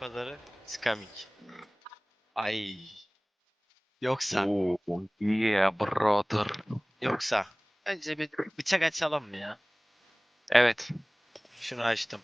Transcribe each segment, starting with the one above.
pazarı scamming. Ay. Yoksa, Oo, yeah brother. yoksa. Önce bir bıçak açalım mı ya? Evet. Şunu açtım.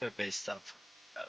Tövbe estağfurullah.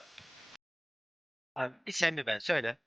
Abi bir sen mi ben söyle.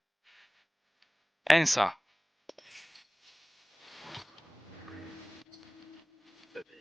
En sağ. Tövbe.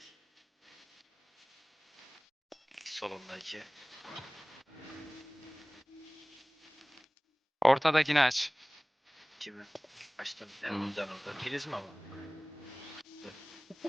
Solundaki. Ortadakini aç. Kimi? Açtım. Hmm. oradan orada. Prizma mı?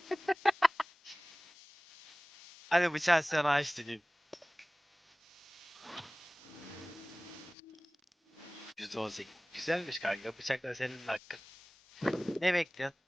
Hadi bıçağı sana aç dedim. %18. Güzelmiş kanka. Bıçaklar senin hakkın. Ne bekliyorsun?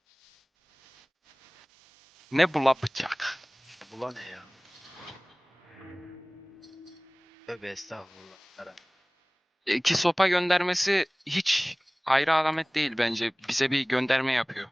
Ne bu la bıçak? Bula ne ya? Tövbe estağfurullah. İki sopa göndermesi hiç ayrı alamet değil bence. Bize bir gönderme yapıyor.